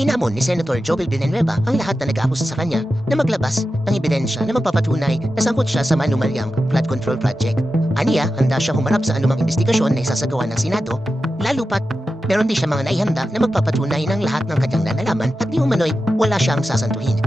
Hinamon ni Senator Joel Villanueva ang lahat na nag-aakusa sa kanya na maglabas ng ebidensya na magpapatunay na sangkot siya sa manumalyang flood control project. Aniya, handa siya humarap sa anumang investigasyon na isasagawa ng Senado, lalo pat meron din siya mga naihanda na magpapatunay ng lahat ng kanyang nalalaman at di umano'y wala siyang sasantuhin.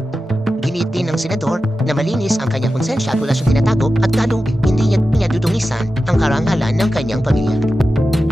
Ginit din ng senador na malinis ang kanyang konsensya at wala siyang tinatago at lalong hindi niya, niya dudungisan ang karangalan ng kanyang pamilya.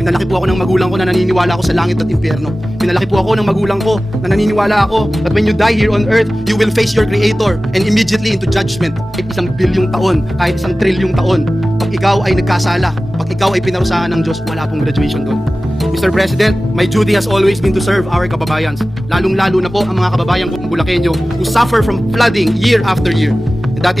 Pinalaki po ako ng magulang ko na naniniwala ako sa langit at impyerno. Pinalaki po ako ng magulang ko na naniniwala ako that when you die here on earth, you will face your creator and immediately into judgment. Kahit isang bilyong taon, kahit isang trilyong taon, pag ikaw ay nagkasala, pag ikaw ay pinarusahan ng Diyos, wala pong graduation doon. Mr. President, my duty has always been to serve our kababayans, lalong-lalo na po ang mga kababayan kong Bulakenyo who suffer from flooding year after year. And that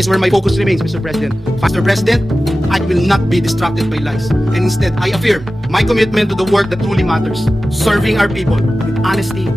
is where my focus remains, Mr. President. Mr. President, I will not be distracted by lies. And instead, I affirm my commitment to the work that truly matters, serving our people with honesty,